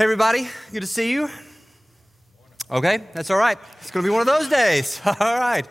Hey, everybody, good to see you. Okay, that's all right. It's going to be one of those days. All right.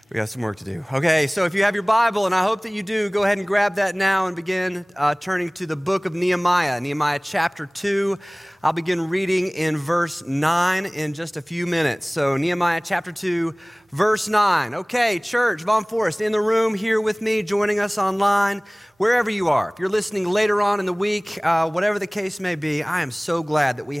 We got some work to do. Okay, so if you have your Bible, and I hope that you do, go ahead and grab that now and begin uh, turning to the book of Nehemiah, Nehemiah chapter 2. I'll begin reading in verse 9 in just a few minutes. So, Nehemiah chapter 2, verse 9. Okay, church, Von Forest in the room here with me, joining us online wherever you are, if you're listening later on in the week, uh, whatever the case may be, I am so glad that we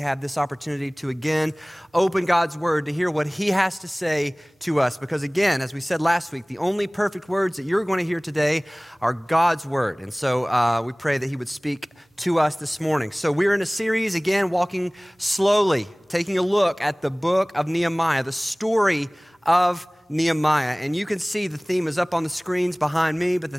have this opportunity to again open God's Word to hear what He has to say to us. Because again, as we said last week, the only perfect words that you're going to hear today are God's Word. And so uh, we pray that He would speak to us this morning. So we're in a series, again, walking slowly, taking a look at the book of Nehemiah, the story of Nehemiah. And you can see the theme is up on the screens behind me, but the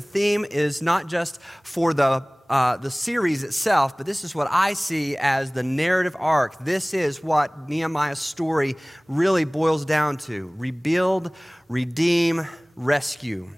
theme is not just for the uh, the series itself, but this is what I see as the narrative arc. This is what Nehemiah's story really boils down to rebuild, redeem, rescue.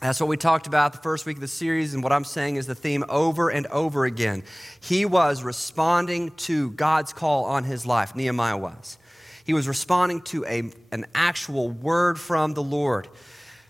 That's what we talked about the first week of the series, and what I'm saying is the theme over and over again. He was responding to God's call on his life, Nehemiah was. He was responding to a, an actual word from the Lord.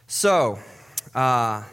So, uh,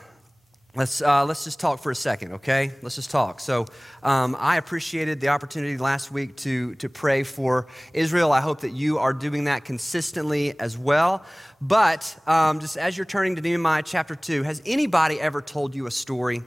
let's, uh, let's just talk for a second, okay? Let's just talk. So, um, I appreciated the opportunity last week to, to pray for Israel. I hope that you are doing that consistently as well. But um, just as you're turning to Nehemiah chapter 2, has anybody ever told you a story?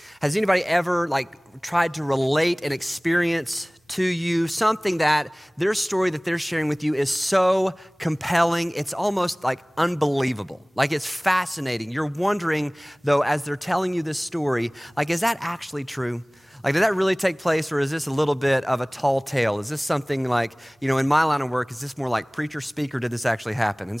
Has anybody ever like tried to relate an experience to you, something that their story that they're sharing with you is so compelling, it's almost like unbelievable. Like it's fascinating. You're wondering, though, as they're telling you this story, like, is that actually true? Like, did that really take place, or is this a little bit of a tall tale? Is this something like, you know, in my line of work, is this more like preacher speak, or did this actually happen? And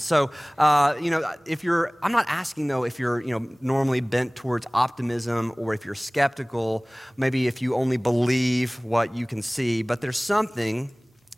so, uh, you know, if you're, I'm not asking though if you're, you know, normally bent towards optimism or if you're skeptical, maybe if you only believe what you can see, but there's something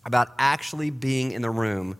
about actually being in the room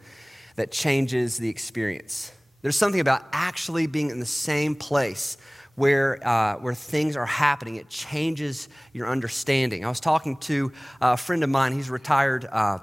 that changes the experience. There's something about actually being in the same place where, uh, where things are happening. It changes your understanding. I was talking to a friend of mine, he's retired. Uh,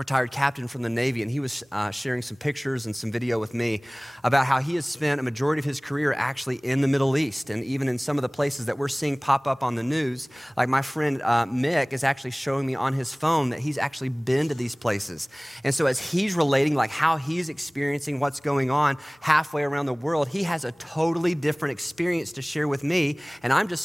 retired captain from the Navy, and he was uh, sharing some pictures and some video with me about how he has spent a majority of his career actually in the Middle East, and even in some of the places that we're seeing pop up on the news. Like my friend uh, Mick is actually showing me on his phone that he's actually been to these places. And so as he's relating like how he's experiencing what's going on halfway around the world, he has a totally different experience to share with me, and I'm just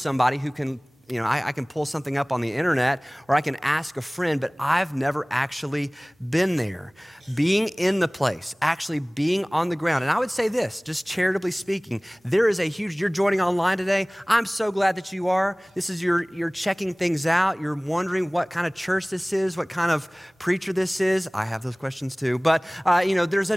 somebody who can you know, I, I, can pull something up on the internet or I can ask a friend, but I've never actually been there. Being in the place, actually being on the ground. And I would say this, just charitably speaking, there is a huge, you're joining online today. I'm so glad that you are. This is your, you're checking things out. You're wondering what kind of church this is, what kind of preacher this is. I have those questions too. But, uh, you know, there's a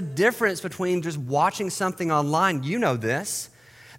difference between just watching something online. You know this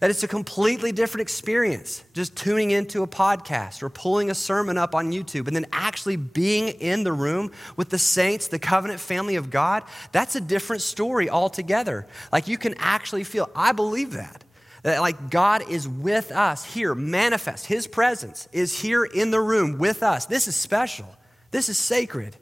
that it's a completely different experience just tuning into a podcast or pulling a sermon up on YouTube and then actually being in the room with the saints, the covenant family of God. That's a different story altogether. Like you can actually feel, I believe that. That like God is with us here, manifest. His presence is here in the room with us. This is special. This is sacred.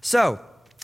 So,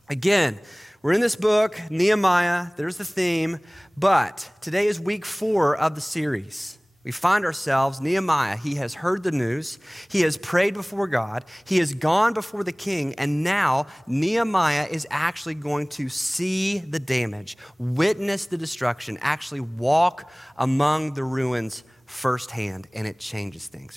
again, we're in this book, Nehemiah. There's the theme. But today is week four of the series. We find ourselves, Nehemiah, he has heard the news, he has prayed before God, he has gone before the king, and now Nehemiah is actually going to see the damage, witness the destruction, actually walk among the ruins firsthand, and it changes things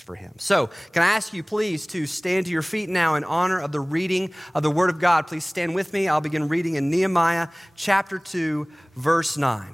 for him. So, can I ask you, please, to stand to your feet now in honor of the reading of the Word of God? Please stand with me. I'll begin reading in Nehemiah chapter 2, verse 9.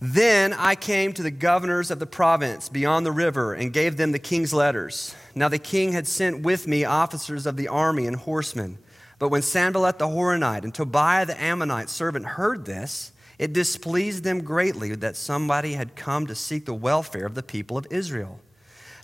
Then I came to the governors of the province beyond the river and gave them the king's letters. Now the king had sent with me officers of the army and horsemen. But when Sanballat the Horonite and Tobiah the Ammonite servant heard this, it displeased them greatly that somebody had come to seek the welfare of the people of Israel.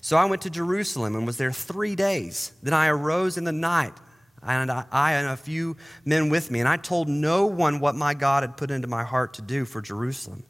So I went to Jerusalem and was there three days. Then I arose in the night, and I and a few men with me, and I told no one what my God had put into my heart to do for Jerusalem.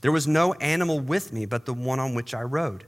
There was no animal with me but the one on which I rode.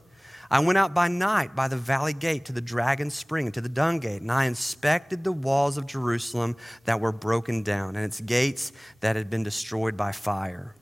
I went out by night by the valley gate to the dragon spring and to the dung gate, and I inspected the walls of Jerusalem that were broken down and its gates that had been destroyed by fire.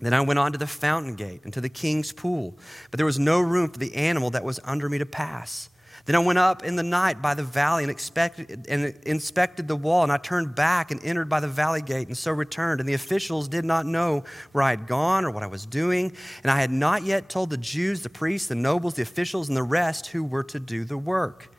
Then I went on to the fountain gate and to the king's pool, but there was no room for the animal that was under me to pass. Then I went up in the night by the valley and, expected, and inspected the wall, and I turned back and entered by the valley gate, and so returned. And the officials did not know where I had gone or what I was doing, and I had not yet told the Jews, the priests, the nobles, the officials, and the rest who were to do the work.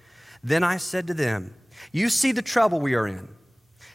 Then I said to them, You see the trouble we are in,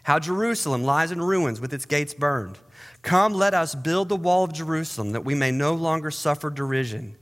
how Jerusalem lies in ruins with its gates burned. Come, let us build the wall of Jerusalem, that we may no longer suffer derision.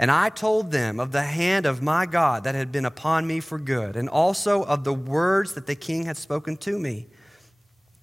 And I told them of the hand of my God that had been upon me for good, and also of the words that the king had spoken to me.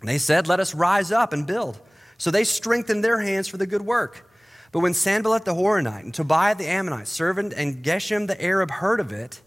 And they said, Let us rise up and build. So they strengthened their hands for the good work. But when Sanballat the Horonite and Tobiah the Ammonite servant and Geshem the Arab heard of it,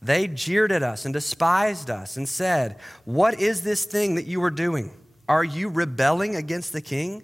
they jeered at us and despised us and said, What is this thing that you are doing? Are you rebelling against the king?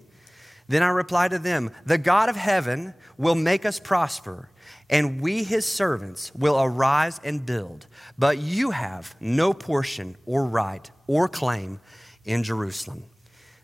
Then I replied to them, The God of heaven will make us prosper and we, his servants, will arise and build. But you have no portion or right or claim in Jerusalem.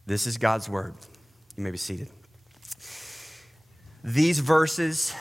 This is God's word. You may be seated. These verses,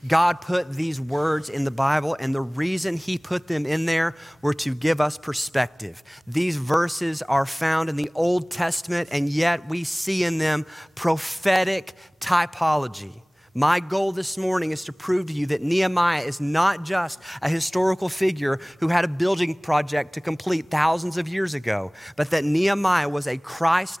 God put these words in the Bible, and the reason He put them in there were to give us perspective. These verses are found in the Old Testament, and yet we see in them prophetic typology. My goal this morning is to prove to you that Nehemiah is not just a historical figure who had a building project to complete thousands of years ago, but that Nehemiah was a Christ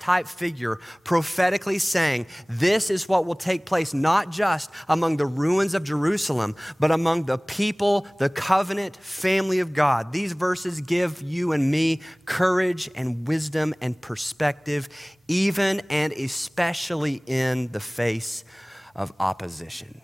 type figure prophetically saying, This is what will take place not just among the ruins of Jerusalem, but among the people, the covenant family of God. These verses give you and me courage and wisdom and perspective, even and especially in the face of opposition.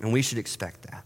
And we should expect that.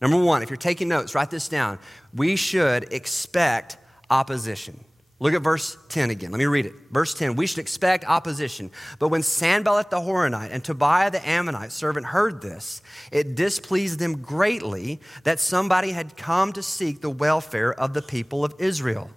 Number one, if you're taking notes, write this down. We should expect opposition. Look at verse 10 again. Let me read it. Verse 10 We should expect opposition. But when Sanballat the Horonite and Tobiah the Ammonite servant heard this, it displeased them greatly that somebody had come to seek the welfare of the people of Israel.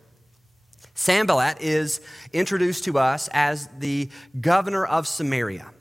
Sanballat is introduced to us as the governor of Samaria.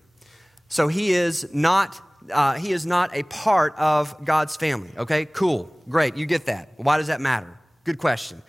So he is not uh, he is not a part of God's family. Okay, cool, great, you get that. Why does that matter? Good question.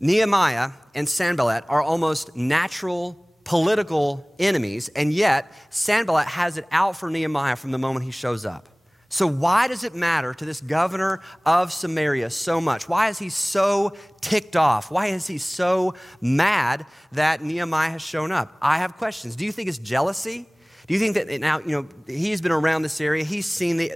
Nehemiah and Sanballat are almost natural political enemies, and yet Sanballat has it out for Nehemiah from the moment he shows up. So, why does it matter to this governor of Samaria so much? Why is he so ticked off? Why is he so mad that Nehemiah has shown up? I have questions. Do you think it's jealousy? Do you think that now, you know, he's been around this area, he's seen the,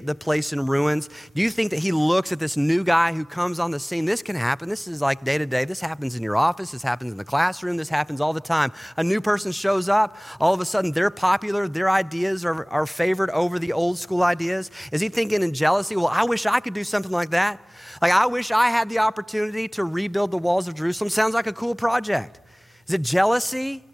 the place in ruins. Do you think that he looks at this new guy who comes on the scene? This can happen. This is like day to day. This happens in your office, this happens in the classroom, this happens all the time. A new person shows up, all of a sudden they're popular, their ideas are, are favored over the old school ideas. Is he thinking in jealousy, well, I wish I could do something like that? Like, I wish I had the opportunity to rebuild the walls of Jerusalem. Sounds like a cool project. Is it jealousy?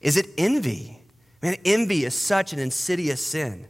Is it envy? Man, envy is such an insidious sin.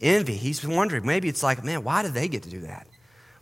Envy, he's wondering, maybe it's like, man, why do they get to do that?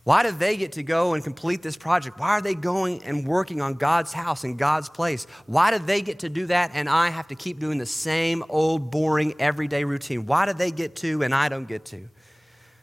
Why do they get to go and complete this project? Why are they going and working on God's house and God's place? Why do they get to do that and I have to keep doing the same old, boring, everyday routine? Why do they get to and I don't get to?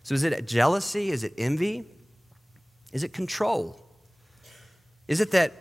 So is it jealousy? Is it envy? Is it control? Is it that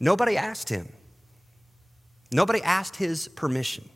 nobody asked him? Nobody asked his permission.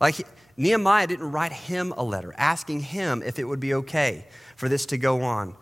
Like Nehemiah didn't write him a letter asking him if it would be okay for this to go on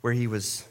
where he was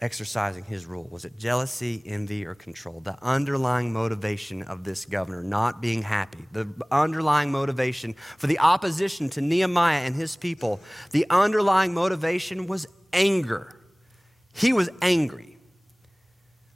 exercising his rule. Was it jealousy, envy, or control? The underlying motivation of this governor not being happy, the underlying motivation for the opposition to Nehemiah and his people, the underlying motivation was anger. He was angry.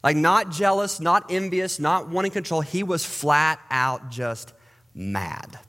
Like, not jealous, not envious, not wanting control. He was flat out just mad.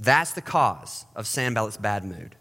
That's the cause of Sanballat's bad mood.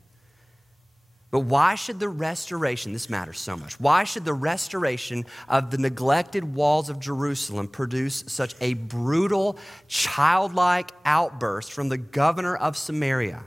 But why should the restoration, this matters so much, why should the restoration of the neglected walls of Jerusalem produce such a brutal, childlike outburst from the governor of Samaria?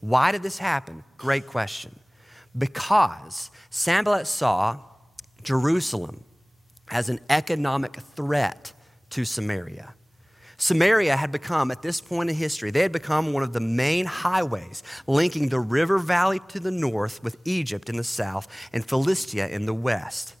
Why did this happen? Great question. Because Sanballat saw Jerusalem as an economic threat to Samaria. Samaria had become, at this point in history, they had become one of the main highways linking the river valley to the north with Egypt in the south and Philistia in the west.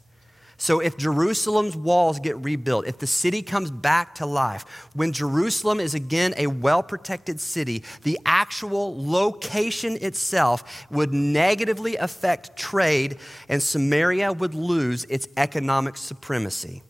So, if Jerusalem's walls get rebuilt, if the city comes back to life, when Jerusalem is again a well protected city, the actual location itself would negatively affect trade and Samaria would lose its economic supremacy.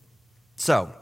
So,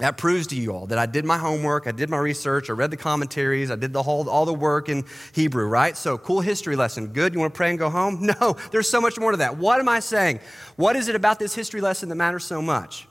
that proves to you all that I did my homework, I did my research, I read the commentaries, I did the whole, all the work in Hebrew, right? So, cool history lesson. Good. You want to pray and go home? No, there's so much more to that. What am I saying? What is it about this history lesson that matters so much?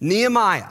Nehemiah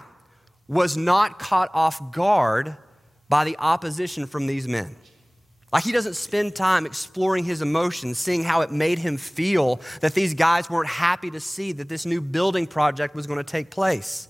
was not caught off guard by the opposition from these men. Like he doesn't spend time exploring his emotions, seeing how it made him feel that these guys weren't happy to see that this new building project was going to take place.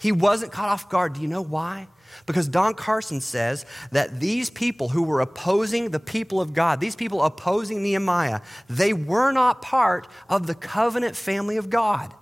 He wasn't caught off guard. Do you know why? Because Don Carson says that these people who were opposing the people of God, these people opposing Nehemiah, they were not part of the covenant family of God.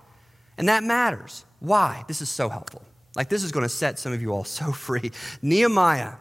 And that matters. Why? This is so helpful. Like, this is going to set some of you all so free. Nehemiah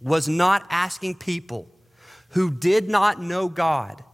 was not asking people who did not know God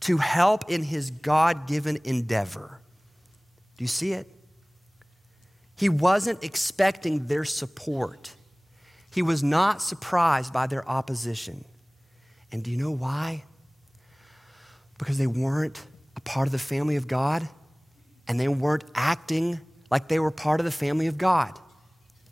to help in his God given endeavor. Do you see it? He wasn't expecting their support. He was not surprised by their opposition. And do you know why? Because they weren't a part of the family of God and they weren't acting like they were part of the family of God.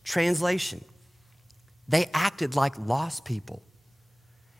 Translation they acted like lost people.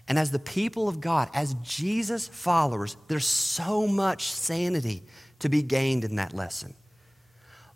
And as the people of God, as Jesus followers, there's so much sanity to be gained in that lesson.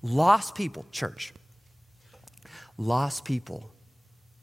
Lost people, church, lost people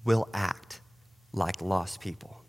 will act like lost people.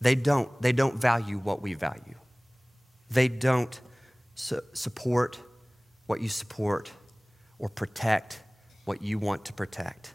They don't, they don't value what we value. They don't su- support what you support or protect what you want to protect.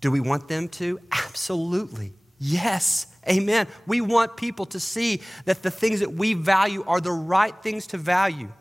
Do we want them to? Absolutely. Yes. Amen. We want people to see that the things that we value are the right things to value.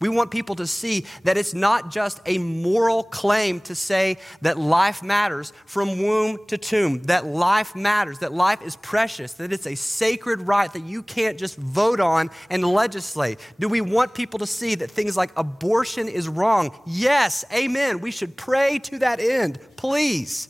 We want people to see that it's not just a moral claim to say that life matters from womb to tomb, that life matters, that life is precious, that it's a sacred right that you can't just vote on and legislate. Do we want people to see that things like abortion is wrong? Yes, amen. We should pray to that end, please.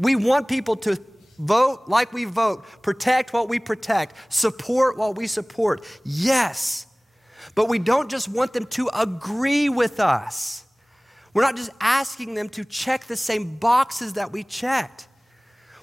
We want people to vote like we vote, protect what we protect, support what we support. Yes. But we don't just want them to agree with us. We're not just asking them to check the same boxes that we checked.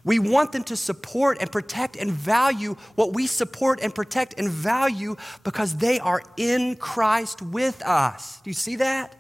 We want them to support and protect and value what we support and protect and value because they are in Christ with us. Do you see that?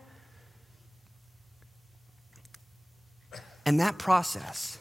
And that process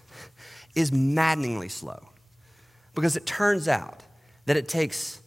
is maddeningly slow because it turns out that it takes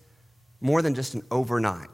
more than just an overnight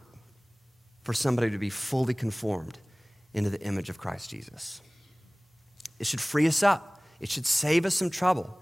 for somebody to be fully conformed into the image of Christ Jesus. It should free us up, it should save us some trouble.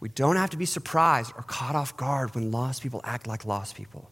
We don't have to be surprised or caught off guard when lost people act like lost people.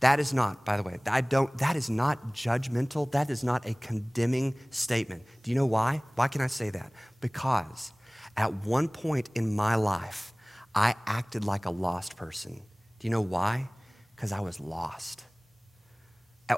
That is not, by the way, I don't, that is not judgmental. That is not a condemning statement. Do you know why? Why can I say that? Because at one point in my life, I acted like a lost person. Do you know why? Because I was lost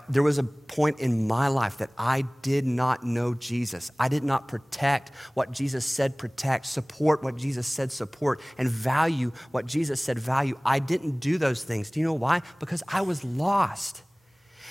there was a point in my life that I did not know Jesus. I did not protect what Jesus said protect, support what Jesus said support, and value what Jesus said value. I didn't do those things. Do you know why? Because I was lost.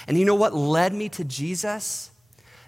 And you know what led me to Jesus?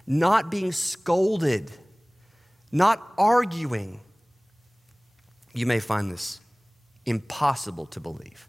Not being scolded, not arguing. You may find this impossible to believe.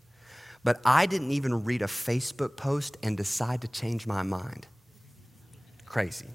But I didn't even read a Facebook post and decide to change my mind. Crazy.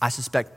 I suspect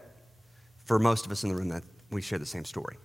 for most of us in the room that we share the same story.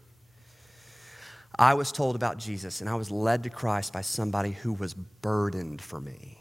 I was told about Jesus and I was led to Christ by somebody who was burdened for me.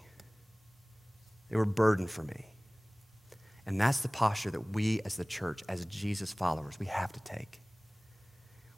They were burdened for me. And that's the posture that we as the church, as Jesus followers, we have to take.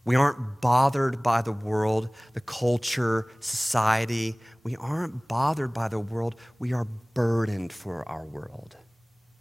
We aren't bothered by the world, the culture, society. We aren't bothered by the world. We are burdened for our world.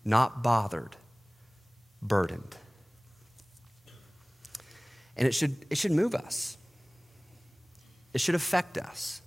Not bothered, burdened. And it should, it should move us, it should affect us.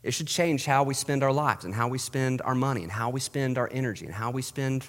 It should change how we spend our lives and how we spend our money and how we spend our energy and how we spend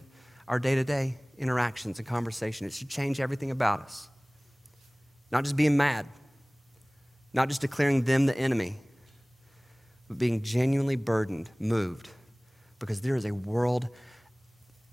our day to day interactions and conversation. It should change everything about us. Not just being mad, not just declaring them the enemy, but being genuinely burdened, moved, because there is a world,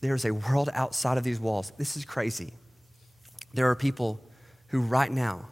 there is a world outside of these walls. This is crazy. There are people who right now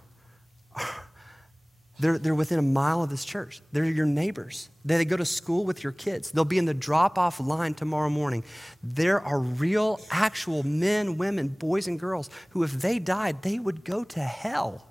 they're, they're within a mile of this church. They're your neighbors. They they go to school with your kids. They'll be in the drop off line tomorrow morning. There are real, actual men, women, boys, and girls who, if they died, they would go to hell.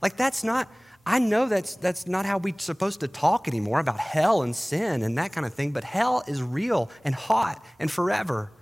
Like, that's not, I know that's, that's not how we're supposed to talk anymore about hell and sin and that kind of thing, but hell is real and hot and forever.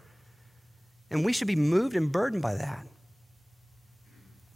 And we should be moved and burdened by that.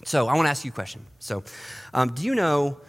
So, I want to ask you a question. So, um, do you know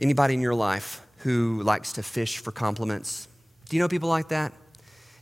Anybody in your life who likes to fish for compliments? Do you know people like that?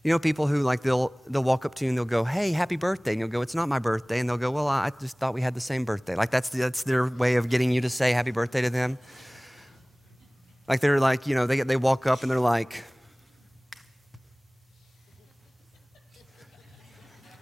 You know people who like they'll they'll walk up to you and they'll go, "Hey, happy birthday!" and you'll go, "It's not my birthday," and they'll go, "Well, I just thought we had the same birthday." Like that's that's their way of getting you to say happy birthday to them. Like they're like, you know, they they walk up and they're like,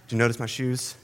"Do you notice my shoes?"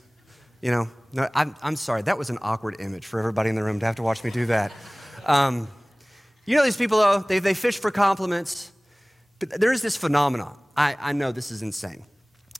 You know, no, I'm I'm sorry, that was an awkward image for everybody in the room to have to watch me do that. Um, you know these people, though, they, they fish for compliments. But there is this phenomenon. I, I know this is insane.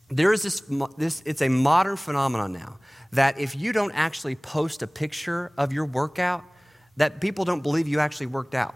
There is this, this, it's a modern phenomenon now that if you don't actually post a picture of your workout, that people don't believe you actually worked out.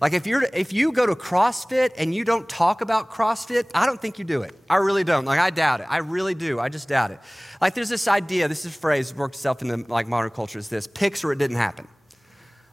Like if you're if you go to CrossFit and you don't talk about CrossFit, I don't think you do it. I really don't. Like I doubt it. I really do. I just doubt it. Like there's this idea, this is a phrase worked itself into like modern culture is this, pics or it didn't happen.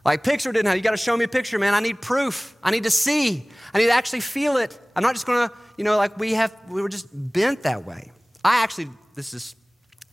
Like picture didn't have. You got to show me a picture, man. I need proof. I need to see. I need to actually feel it. I'm not just going to, you know, like we have, we were just bent that way. I actually, this is,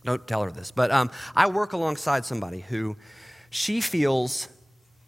don't tell her this, but um, I work alongside somebody who she feels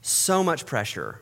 so much pressure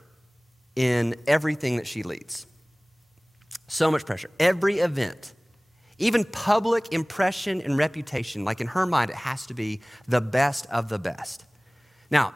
in everything that she leads. So much pressure. Every event, even public impression and reputation, like in her mind, it has to be the best of the best. Now,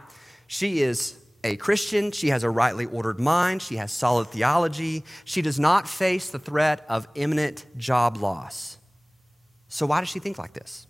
she is a Christian. She has a rightly ordered mind. She has solid theology. She does not face the threat of imminent job loss. So, why does she think like this?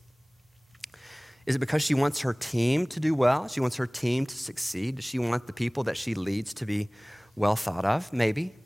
Is it because she wants her team to do well? She wants her team to succeed? Does she want the people that she leads to be well thought of? Maybe.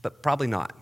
But probably not.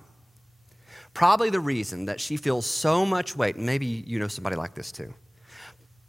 Probably the reason that she feels so much weight, maybe you know somebody like this too.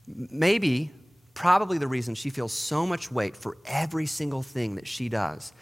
Maybe probably the reason she feels so much weight for every single thing that she does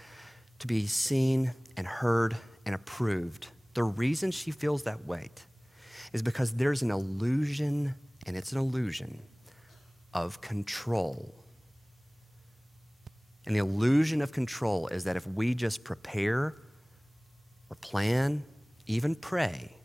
to be seen and heard and approved. The reason she feels that weight is because there's an illusion, and it's an illusion of control. And the illusion of control is that if we just prepare or plan, even pray,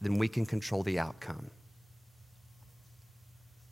then we can control the outcome.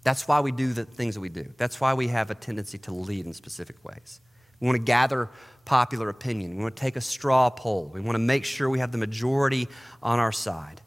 That's why we do the things that we do. That's why we have a tendency to lead in specific ways. We want to gather popular opinion. We want to take a straw poll. We want to make sure we have the majority on our side.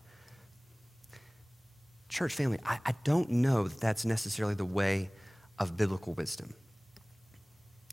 Church family, I, I don't know that that's necessarily the way of biblical wisdom.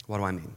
What do I mean?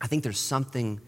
I think there's something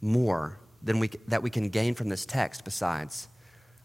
more than we, that we can gain from this text besides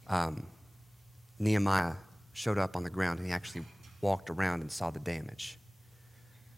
um, Nehemiah showed up on the ground and he actually walked around and saw the damage.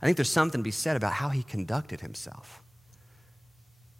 I think there's something to be said about how he conducted himself.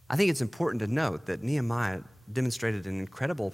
I think it's important to note that Nehemiah demonstrated an incredible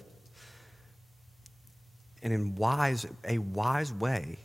and in wise, a wise way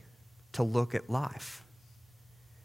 to look at life.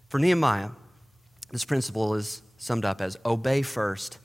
For Nehemiah, this principle is summed up as obey first,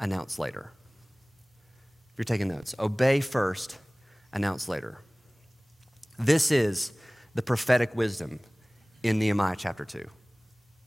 announce later. If you're taking notes, obey first, announce later. This is the prophetic wisdom in Nehemiah chapter 2.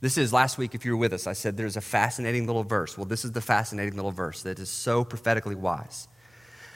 This is last week, if you were with us, I said there's a fascinating little verse. Well, this is the fascinating little verse that is so prophetically wise.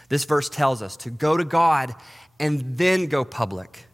This verse tells us to go to God and then go public.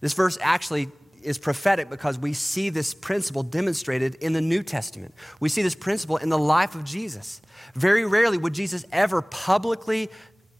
This verse actually is prophetic because we see this principle demonstrated in the New Testament. We see this principle in the life of Jesus. Very rarely would Jesus ever publicly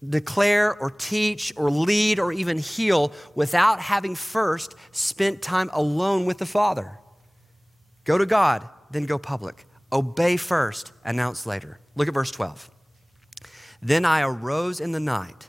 declare or teach or lead or even heal without having first spent time alone with the Father. Go to God, then go public. Obey first, announce later. Look at verse 12. Then I arose in the night,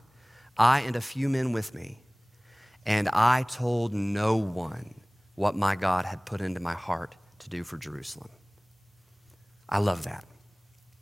I and a few men with me, and I told no one what my God had put into my heart to do for Jerusalem. I love that.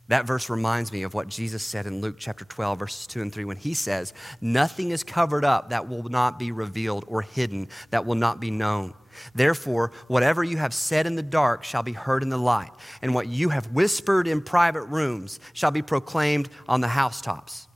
That verse reminds me of what Jesus said in Luke chapter 12, verses 2 and 3, when he says, Nothing is covered up that will not be revealed or hidden, that will not be known. Therefore, whatever you have said in the dark shall be heard in the light, and what you have whispered in private rooms shall be proclaimed on the housetops.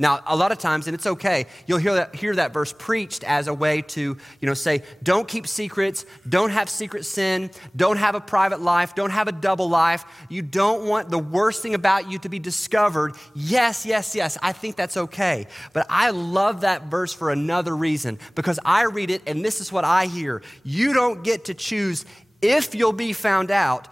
Now, a lot of times, and it's okay, you'll hear that, hear that verse preached as a way to, you know, say, don't keep secrets, don't have secret sin, don't have a private life, don't have a double life. You don't want the worst thing about you to be discovered. Yes, yes, yes, I think that's okay. But I love that verse for another reason because I read it and this is what I hear. You don't get to choose if you'll be found out,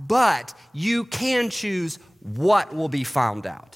but you can choose what will be found out.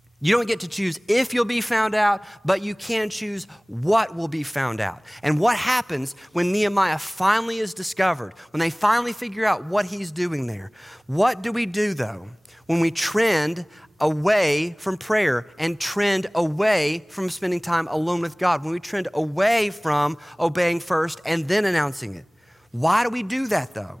You don't get to choose if you'll be found out, but you can choose what will be found out. And what happens when Nehemiah finally is discovered, when they finally figure out what he's doing there? What do we do though when we trend away from prayer and trend away from spending time alone with God, when we trend away from obeying first and then announcing it? Why do we do that though?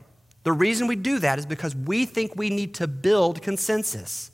The reason we do that is because we think we need to build consensus.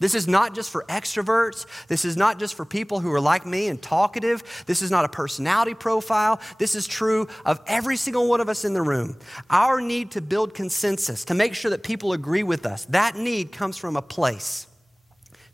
This is not just for extroverts. This is not just for people who are like me and talkative. This is not a personality profile. This is true of every single one of us in the room. Our need to build consensus, to make sure that people agree with us, that need comes from a place.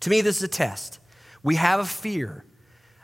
To me, this is a test. We have a fear,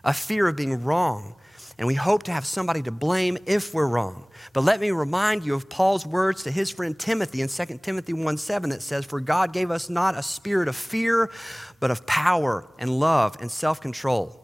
a fear of being wrong, and we hope to have somebody to blame if we're wrong. But let me remind you of Paul's words to his friend Timothy in 2 Timothy 1 7 that says, For God gave us not a spirit of fear, but of power and love and self control.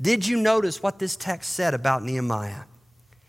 Did you notice what this text said about Nehemiah?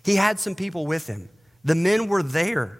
He had some people with him. The men were there,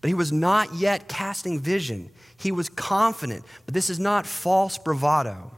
but he was not yet casting vision. He was confident, but this is not false bravado.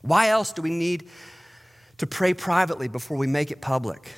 Why else do we need to pray privately before we make it public?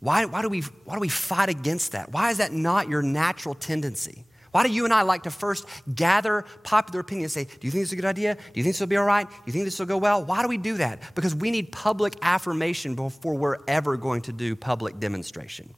Why, why, do we, why do we fight against that? Why is that not your natural tendency? Why do you and I like to first gather popular opinion and say, Do you think this is a good idea? Do you think this will be all right? Do you think this will go well? Why do we do that? Because we need public affirmation before we're ever going to do public demonstration.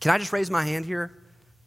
Can I just raise my hand here?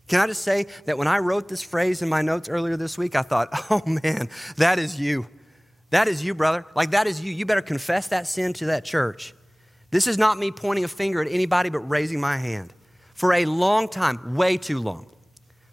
Can I just say that when I wrote this phrase in my notes earlier this week, I thought, oh man, that is you. That is you, brother. Like, that is you. You better confess that sin to that church. This is not me pointing a finger at anybody but raising my hand. For a long time, way too long,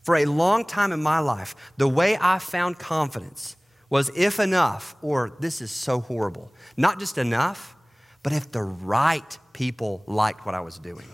for a long time in my life, the way I found confidence was if enough, or this is so horrible, not just enough, but if the right people liked what I was doing.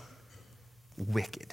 Wicked.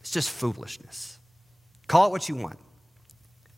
It's just foolishness. Call it what you want.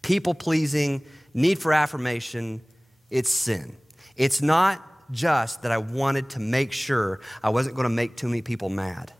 People pleasing, need for affirmation, it's sin. It's not just that I wanted to make sure I wasn't going to make too many people mad.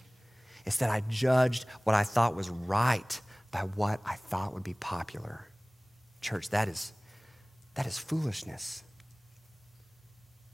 It's that I judged what I thought was right by what I thought would be popular. Church, that is, that is foolishness.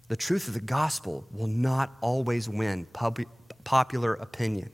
The truth of the gospel will not always win pub- popular opinion.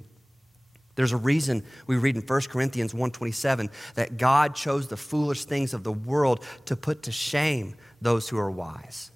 There's a reason we read in 1 Corinthians 1:27 that God chose the foolish things of the world to put to shame those who are wise.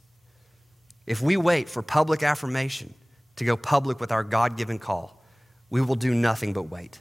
If we wait for public affirmation to go public with our God given call, we will do nothing but wait.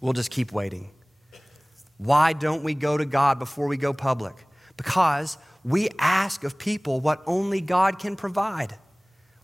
We'll just keep waiting. Why don't we go to God before we go public? Because we ask of people what only God can provide.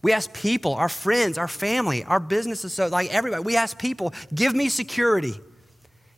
We ask people, our friends, our family, our businesses, so like everybody, we ask people, give me security.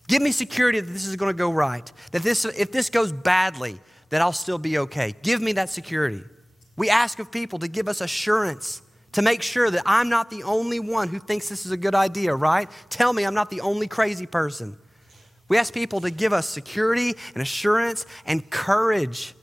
Give me security that this is going to go right. That this, if this goes badly, that I'll still be okay. Give me that security. We ask of people to give us assurance, to make sure that I'm not the only one who thinks this is a good idea, right? Tell me I'm not the only crazy person. We ask people to give us security and assurance and courage.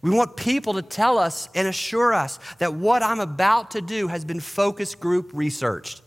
We want people to tell us and assure us that what I'm about to do has been focus group researched.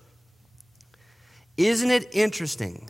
Isn't it interesting,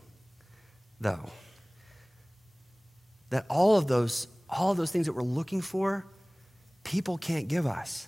though, that all of those, all of those things that we're looking for, people can't give us?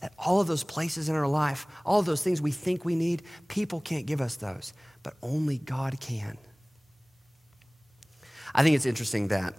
That all of those places in our life, all of those things we think we need, people can't give us those, but only God can. I think it's interesting that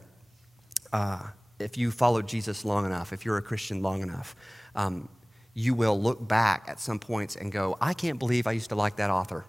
uh, if you follow Jesus long enough, if you're a Christian long enough, um, you will look back at some points and go, I can't believe I used to like that author.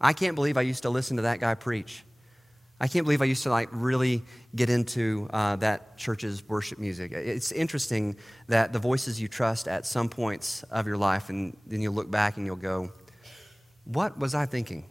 I can't believe I used to listen to that guy preach. I can't believe I used to like really get into uh, that church's worship music. It's interesting that the voices you trust at some points of your life, and then you'll look back and you'll go, "What was I thinking?"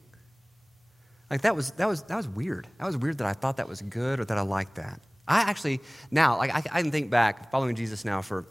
Like that was that was that was weird. That was weird that I thought that was good or that I liked that. I actually now like I, I can think back following Jesus now for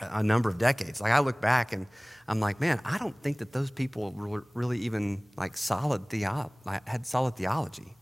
a number of decades. Like I look back and I'm like, man, I don't think that those people were really even like solid theo- had solid theology.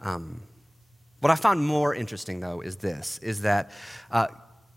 Um, what I found more interesting though is this: is that uh,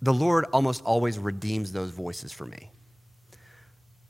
the Lord almost always redeems those voices for me.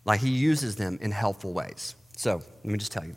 Like He uses them in helpful ways. So let me just tell you,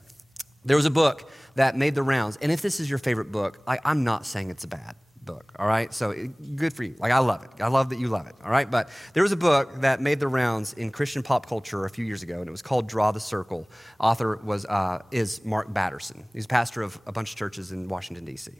there was a book that made the rounds, and if this is your favorite book, I, I'm not saying it's a bad book, all right? So good for you. Like, I love it. I love that you love it, all right? But there was a book that made the rounds in Christian pop culture a few years ago, and it was called Draw the Circle. Author was, uh, is Mark Batterson. He's pastor of a bunch of churches in Washington, D.C.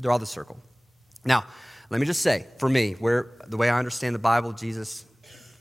Draw the Circle. Now, let me just say, for me, where the way I understand the Bible, Jesus,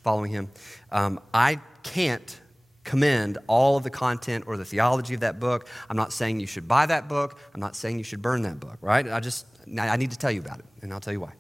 following him, um, I can't commend all of the content or the theology of that book. I'm not saying you should buy that book. I'm not saying you should burn that book, right? I just I need to tell you about it, and I'll tell you why.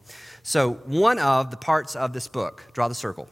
So, one of the parts of this book, Draw the Circle,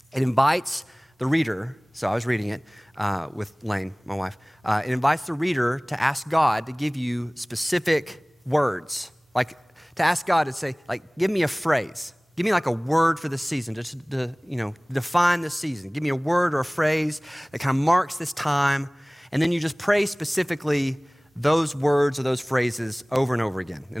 it invites the reader, so I was reading it uh, with Lane, my wife, uh, it invites the reader to ask God to give you specific words, like to ask God to say, like, give me a phrase. Give me like a word for this season, just to, you know, define this season. Give me a word or a phrase that kind of marks this time. And then you just pray specifically those words or those phrases over and over again in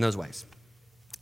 those ways.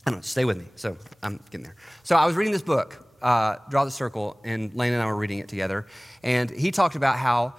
I don't know, stay with me. So I'm getting there. So I was reading this book, uh, Draw the Circle, and Lane and I were reading it together. And he talked about how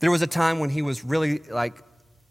there was a time when he was really like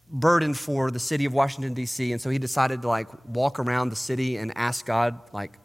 burdened for the city of Washington, D.C. And so he decided to like walk around the city and ask God, like,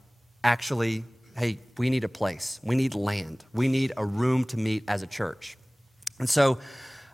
actually, hey, we need a place. We need land. We need a room to meet as a church. And so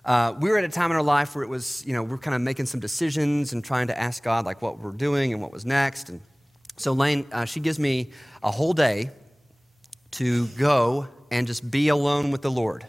uh, we were at a time in our life where it was, you know, we're kind of making some decisions and trying to ask God, like, what we're doing and what was next. And so Lane, uh, she gives me a whole day to go and just be alone with the Lord,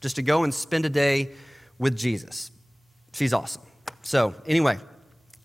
just to go and spend a day with Jesus. She's awesome. So, anyway,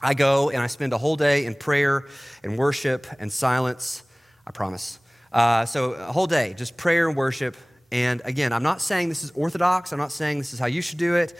I go and I spend a whole day in prayer and worship and silence, I promise. Uh, so, a whole day, just prayer and worship, and again, I'm not saying this is orthodox. I'm not saying this is how you should do it.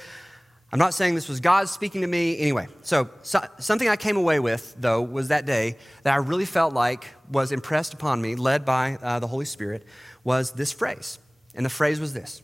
I'm not saying this was God speaking to me. Anyway, so, so, something I came away with, though, was that day that I really felt like was impressed upon me, led by uh, the Holy Spirit, was this phrase. And the phrase was this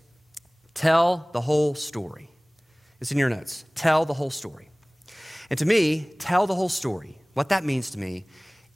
Tell the whole story. It's in your notes. Tell the whole story. And to me, tell the whole story, what that means to me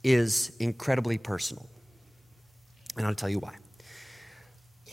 is incredibly personal. And I'll tell you why.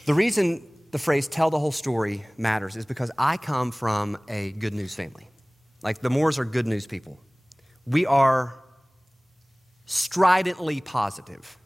The reason the phrase tell the whole story matters is because I come from a good news family. Like the Moors are good news people. We are stridently positive.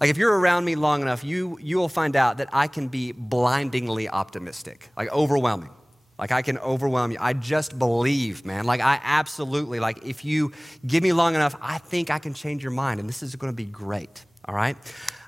Like if you're around me long enough, you, you will find out that I can be blindingly optimistic, like overwhelming. Like I can overwhelm you. I just believe, man. Like I absolutely, like if you give me long enough, I think I can change your mind and this is going to be great. All right?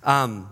Um,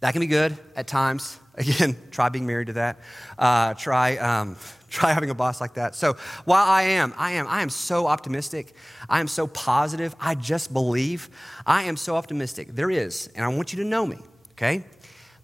that can be good at times. Again, try being married to that. Uh, try, um, try having a boss like that. So while I am, I am, I am so optimistic. I am so positive. I just believe. I am so optimistic. There is, and I want you to know me, okay?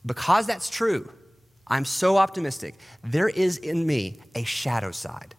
Because that's true, I'm so optimistic. There is in me a shadow side.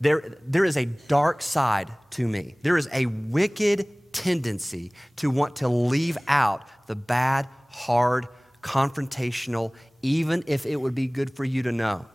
There, there is a dark side to me. There is a wicked tendency to want to leave out the bad hard, confrontational, even if it would be good for you to know.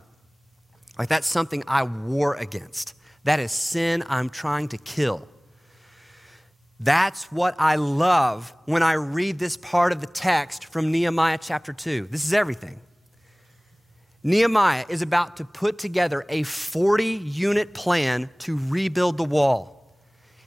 Like that's something I war against. That is sin I'm trying to kill. That's what I love when I read this part of the text from Nehemiah chapter 2. This is everything. Nehemiah is about to put together a 40 unit plan to rebuild the wall.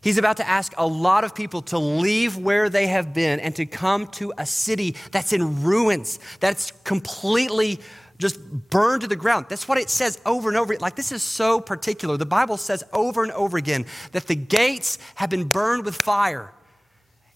He's about to ask a lot of people to leave where they have been and to come to a city that's in ruins, that's completely just burned to the ground. That's what it says over and over. Like, this is so particular. The Bible says over and over again that the gates have been burned with fire.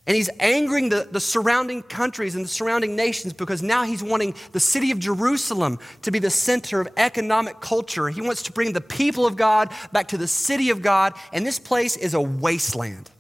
And he's angering the, the surrounding countries and the surrounding nations because now he's wanting the city of Jerusalem to be the center of economic culture. He wants to bring the people of God back to the city of God, and this place is a wasteland.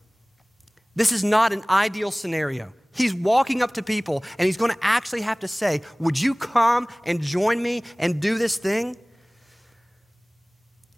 This is not an ideal scenario. He's walking up to people and he's going to actually have to say, Would you come and join me and do this thing?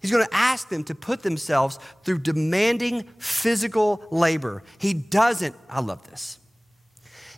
He's going to ask them to put themselves through demanding physical labor. He doesn't, I love this.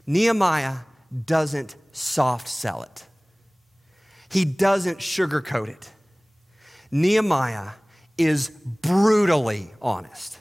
Nehemiah doesn't soft sell it, he doesn't sugarcoat it. Nehemiah is brutally honest.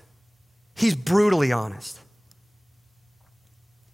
He's brutally honest.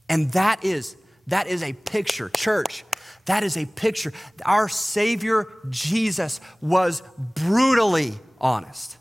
And that is that is a picture, church. That is a picture. Our Savior Jesus was brutally honest.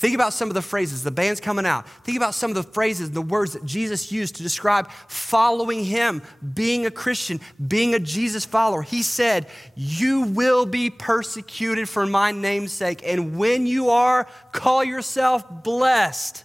Think about some of the phrases, the band's coming out. Think about some of the phrases, the words that Jesus used to describe following Him, being a Christian, being a Jesus follower. He said, You will be persecuted for my name's sake. And when you are, call yourself blessed.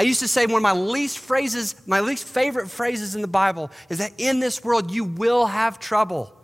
I used to say one of my least phrases, my least favorite phrases in the Bible is that in this world you will have trouble.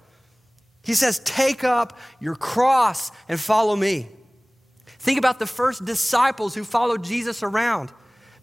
He says, Take up your cross and follow me. Think about the first disciples who followed Jesus around.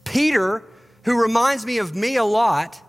Peter, who reminds me of me a lot,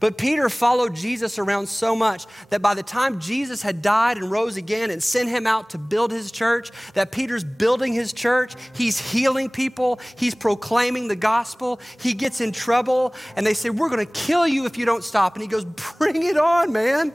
but Peter followed Jesus around so much that by the time Jesus had died and rose again and sent him out to build his church, that Peter's building his church, he's healing people, he's proclaiming the gospel, he gets in trouble, and they say, We're going to kill you if you don't stop. And he goes, Bring it on, man.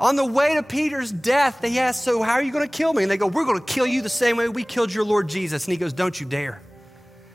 On the way to Peter's death, they ask, So, how are you going to kill me? And they go, We're going to kill you the same way we killed your Lord Jesus. And he goes, Don't you dare.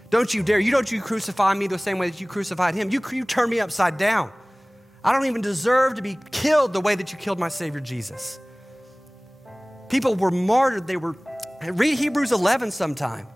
Don't you dare. You don't you crucify me the same way that you crucified him. You, you turn me upside down. I don't even deserve to be killed the way that you killed my Savior Jesus. People were martyred. They were, read Hebrews 11 sometime.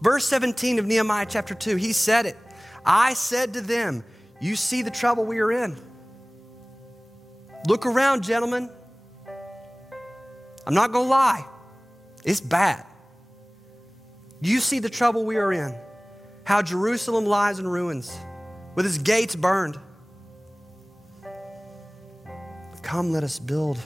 Verse 17 of Nehemiah chapter 2, he said it. I said to them, You see the trouble we are in. Look around, gentlemen. I'm not going to lie, it's bad. You see the trouble we are in, how Jerusalem lies in ruins, with its gates burned. Come, let us build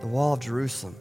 the wall of Jerusalem,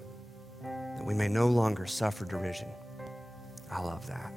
that we may no longer suffer derision. I love that.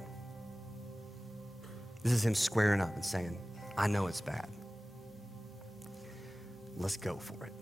This is him squaring up and saying, I know it's bad. Let's go for it.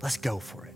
Let's go for it.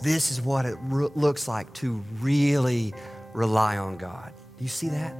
This is what it re- looks like to really rely on God. Do you see that?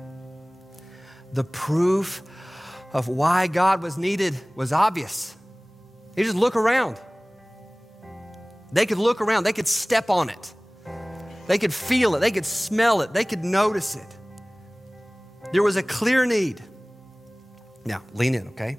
The proof of why God was needed was obvious. You just look around. They could look around, they could step on it, they could feel it, they could smell it, they could notice it. There was a clear need. Now, lean in, okay?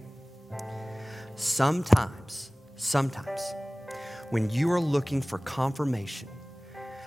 Sometimes, sometimes, when you are looking for confirmation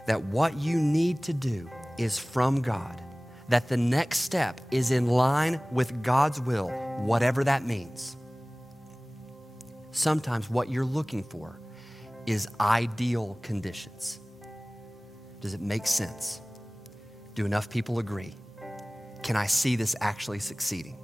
that what you need to do is from God, that the next step is in line with God's will, whatever that means. Sometimes what you're looking for is ideal conditions. Does it make sense? Do enough people agree? Can I see this actually succeeding?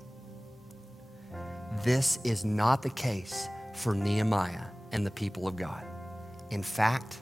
This is not the case for Nehemiah and the people of God. In fact,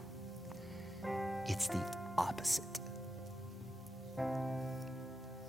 it's the opposite.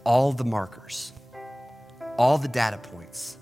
All the markers, all the data points.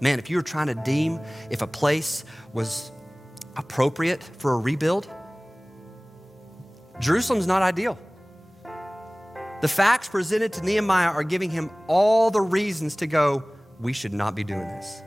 Man, if you were trying to deem if a place was appropriate for a rebuild, Jerusalem's not ideal. The facts presented to Nehemiah are giving him all the reasons to go, we should not be doing this.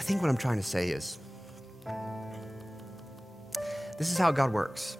I think what I'm trying to say is this is how God works.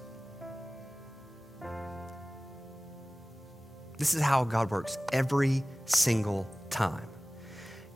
This is how God works every single time.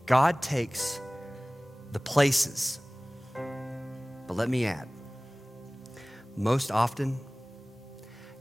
God takes the places, but let me add, most often,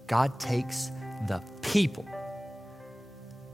God takes the people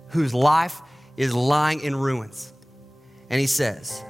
whose life is lying in ruins. And He says,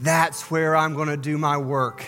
That's where I'm going to do my work.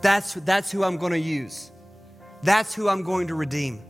That's, that's who I'm going to use. That's who I'm going to redeem.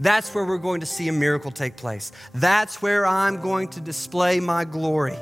That's where we're going to see a miracle take place. That's where I'm going to display my glory.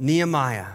Nehemiah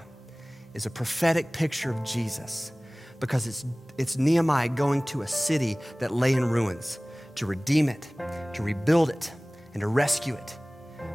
is a prophetic picture of Jesus because it's, it's Nehemiah going to a city that lay in ruins to redeem it, to rebuild it, and to rescue it.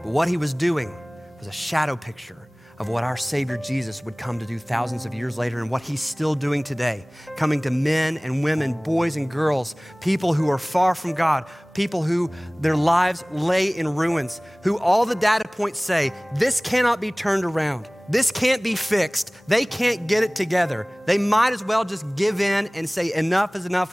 But what he was doing was a shadow picture of what our Savior Jesus would come to do thousands of years later and what He's still doing today, coming to men and women, boys and girls, people who are far from God, people who their lives lay in ruins, who all the data points say, this cannot be turned around. This can't be fixed. They can't get it together. They might as well just give in and say, enough is enough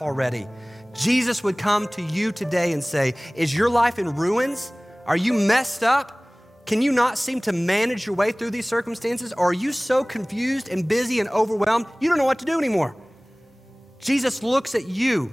already. Jesus would come to you today and say, Is your life in ruins? Are you messed up? Can you not seem to manage your way through these circumstances? Or are you so confused and busy and overwhelmed, you don't know what to do anymore? Jesus looks at you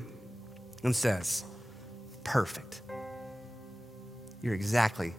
and says, Perfect. You're exactly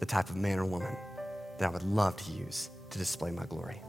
the type of man or woman that I would love to use to display my glory.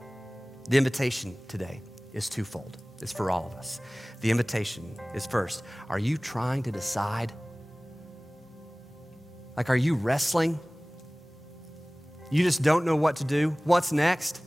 The invitation today is twofold, it's for all of us. The invitation is first, are you trying to decide? Like, are you wrestling you just don't know what to do. What's next?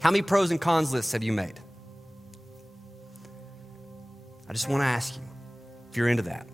How many pros and cons lists have you made? I just want to ask you if you're into that.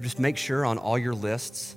Just make sure on all your lists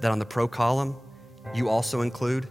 that on the pro column, you also include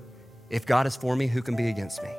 if God is for me, who can be against me?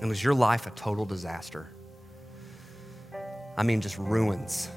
And was your life a total disaster? I mean, just ruins.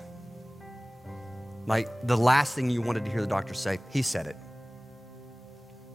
Like the last thing you wanted to hear the doctor say, he said it.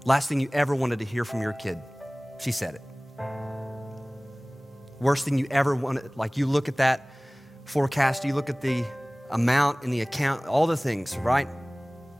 Last thing you ever wanted to hear from your kid, she said it. Worst thing you ever wanted, like you look at that forecast, you look at the amount in the account, all the things, right?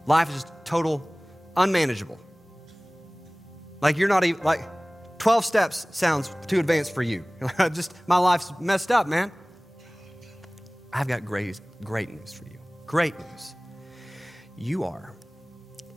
Life is just total unmanageable. Like you're not even, like 12 steps sounds too advanced for you. just, my life's messed up, man. I've got great, great news for you. Great news. You are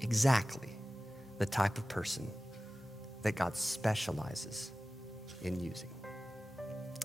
exactly the type of person that God specializes in using.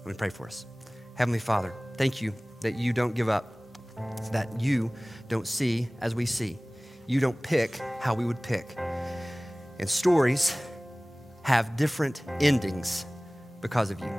Let me pray for us. Heavenly Father, thank you that you don't give up, that you don't see as we see. You don't pick how we would pick. And stories have different endings because of you.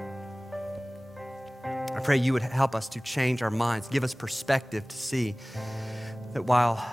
I pray you would help us to change our minds, give us perspective to see that while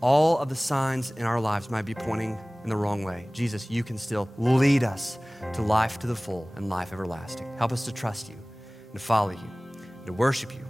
all of the signs in our lives might be pointing in the wrong way. Jesus, you can still lead us to life to the full and life everlasting. Help us to trust you and to follow you and to worship you.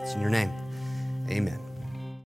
It's in your name. Amen.